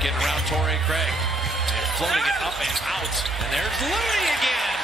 Getting around Torrey Craig. And floating it up and out. And there's Looney again.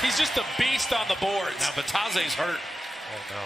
He's just a beast on the boards. Now Bitadze's hurt. Oh, no.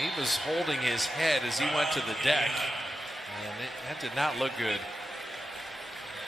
He was holding his head as he went to the deck. And it, that did not look good.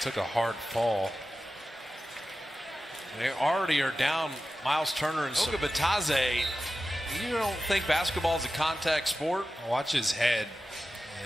Took a hard fall. They already are down Myles Turner and Goga Bitadze. You don't think basketball is a contact sport? Watch his head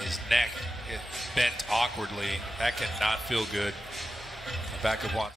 his neck get bent awkwardly. That cannot feel good. Back of one.